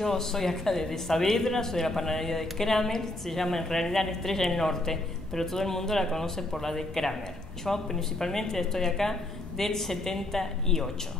Yo soy acá de, Saavedra, soy de la panadería de Kramer, se llama en realidad Estrella del Norte, pero todo el mundo la conoce por la de Kramer. Yo principalmente estoy acá del 78,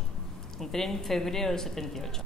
entré en febrero del 78.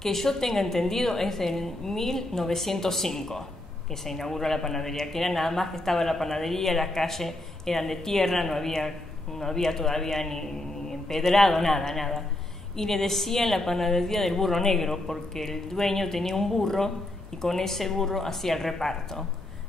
Que yo tenga entendido es del 1905 que se inauguró la panadería, que era nada más que estaba la panadería, las calles eran de tierra, no había, no había todavía ni empedrado, nada, nada y le decían la panadería del burro negro, porque el dueño tenía un burro y con ese burro hacía el reparto.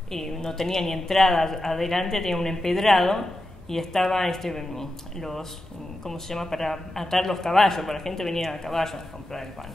Y no tenía ni entrada adelante, tenía un empedrado y estaba este, los, ¿cómo se llama?, para atar los caballos, para la gente venía a caballo a comprar el pan.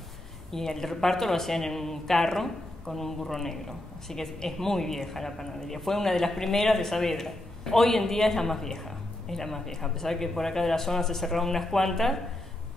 Y el reparto lo hacían en un carro con un burro negro. Así que es, muy vieja la panadería. Fue una de las primeras de Saavedra. Hoy en día es la más vieja, es la más vieja. A pesar que por acá de la zona se cerraron unas cuantas,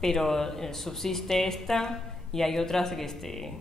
pero eh, subsiste esta y hay otras que, este,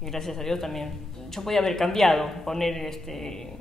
gracias a Dios también. Yo podía haber cambiado, poner este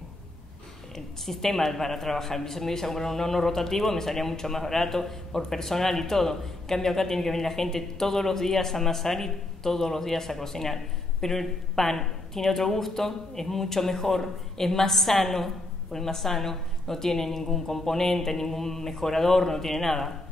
el sistema para trabajar. Me hubiese comprado un horno rotativo me salía mucho más barato por personal y todo. En cambio acá tiene que venir la gente todos los días a amasar y todos los días a cocinar. Pero el pan tiene otro gusto, es mucho mejor, es más sano, pues más sano, no tiene ningún componente, ningún mejorador, no tiene nada.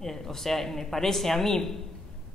Eh, o sea, me parece a mí,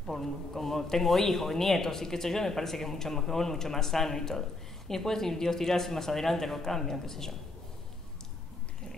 como tengo hijos, nietos y qué sé yo, me parece que es mucho mejor, mucho más sano y todo. Y después, si Dios tirase más adelante, lo cambian, qué sé yo.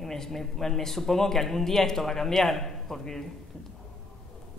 Me, supongo que algún día esto va a cambiar, porque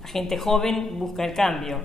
la gente joven busca el cambio,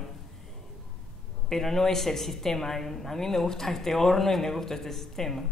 pero no es el sistema. A mí me gusta este horno y me gusta este sistema.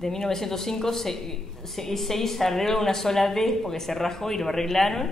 De 1905 se, se, se hizo arreglo una sola vez porque se rajó y lo arreglaron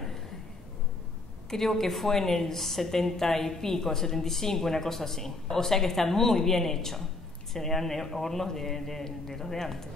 creo que fue en el 70 y pico, 75, una cosa así. O sea que está muy bien hecho. Serían hornos de, los de antes.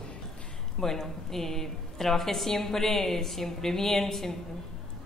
Bueno, trabajé siempre, siempre bien, siempre,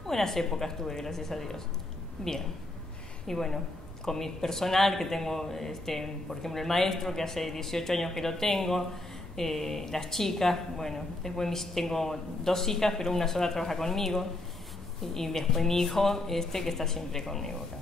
buenas épocas tuve, gracias a Dios. Bien. Y bueno, con mi personal, que tengo, este, por ejemplo, el maestro, que hace 18 años que lo tengo, eh, las chicas, bueno, después tengo dos hijas, pero una sola trabaja conmigo y después mi hijo, este que está siempre conmigo acá.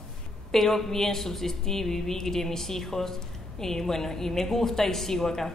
Pero bien subsistí, viví, crié mis hijos, y bueno, y me gusta y sigo acá.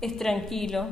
Es tranquilo,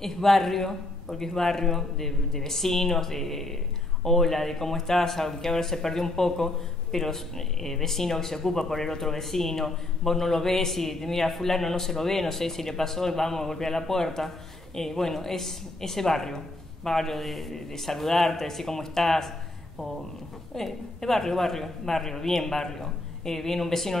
es barrio, porque es barrio de, vecinos, de hola, de cómo estás, aunque ahora se perdió un poco, pero eh, vecino que se ocupa por el otro vecino, vos no lo ves y mira, fulano no se lo ve, no sé si le pasó, vamos a a la puerta. Eh, bueno, es ese barrio, barrio, de, saludarte, decir cómo estás, o, eh, barrio, barrio, barrio, bien barrio. Eh, viene un vecino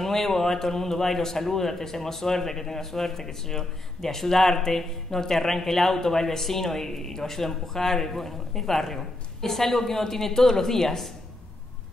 nuevo, va, todo el mundo va y lo saluda, te hacemos suerte, que tengas suerte, que sé yo, de ayudarte, no te arranque el auto, va el vecino y, lo ayuda a empujar, bueno, es barrio. Es algo que uno tiene todos los días,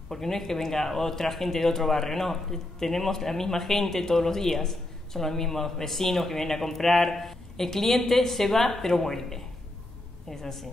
porque no es que venga otra gente de otro barrio, no, tenemos la misma gente todos los días, son los mismos vecinos que vienen a comprar. El cliente se va, pero vuelve. Es así.